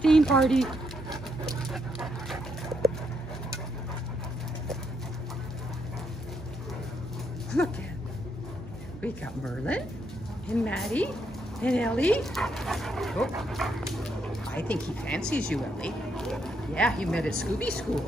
Theme party. Look at We got Merlin and Maddie and Ellie. Oh, I think he fancies you, Ellie. Yeah, he met at Scooby School.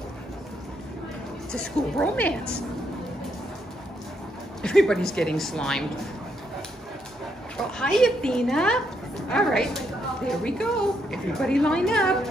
It's a school romance. Everybody's getting slimed. Hi, Athena. All right, there we go. Everybody line up.